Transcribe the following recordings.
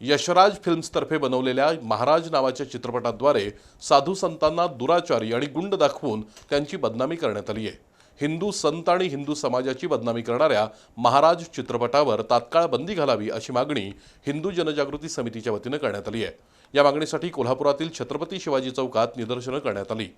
यशराज फिल्म्सतर्फे बनवलेल्या महाराज नावाच्या चित्रपटाद्वारे साधू संतांना दुराचारी आणि गुंड दाखवून त्यांची बदनामी करण्यात आली आहे. हिंदू संत आणि हिंदू समाजाची बदनामी करणाऱ्या महाराज चित्रपटावर तात्काळ बंदी घालावी अशी मागणी हिंदू जनजागृती समितीच्या वतीनं करण्यात आली आहे. या मागणीसाठी कोल्हापुरातील छत्रपती शिवाजी चौकात निदर्शनं करण्यात आली.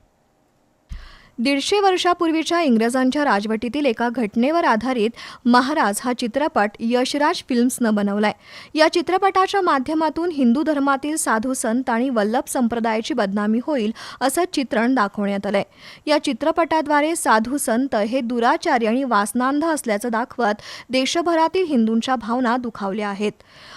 दीडशे वर्षापूर्वीच्या इंग्रजांच्या राजवटीतील एका घटनेवर आधारित महाराज हा चित्रपट यशराज फिल्म्सनं बनवलाय. या चित्रपटाच्या माध्यमातून हिंदू धर्मातील साधू संत आणि वल्लभ संप्रदायाची बदनामी होईल असं चित्रण दाखवण्यात आलंय. या चित्रपटाद्वारे साधू संत हे दुराचारी आणि वासनांध असल्याचं दाखवत देशभरातील हिंदूंच्या भावना दुखावल्या आहेत.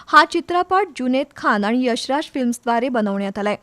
हा चित्रपट जुनेद खान आणि यशराज फिल्म्सद्वारे बनवण्यात आलाय.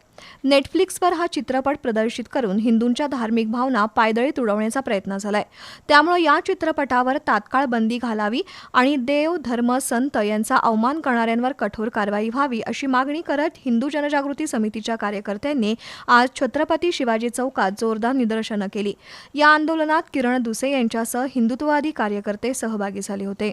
नेटफ्लिक्सवर हा चित्रपट प्रदर्शित करून हिंदूंच्या धार्मिक भावना पायदळी तुडवण्याचा प्रयत्न झालाय. त्यामुळे या चित्रपटावर तात्काळ बंदी घालावी आणि देव धर्म संत यांचा अवमान करणाऱ्यांवर कठोर कारवाई व्हावी अशी मागणी करत हिंदू जनजागृती समितीच्या कार्यकर्त्यांनी आज छत्रपती शिवाजी चौकात जोरदार निदर्शनं केली. या आंदोलनात किरण दुसे यांच्यासह हिंदुत्ववादी कार्यकर्ते सहभागी झाले होते.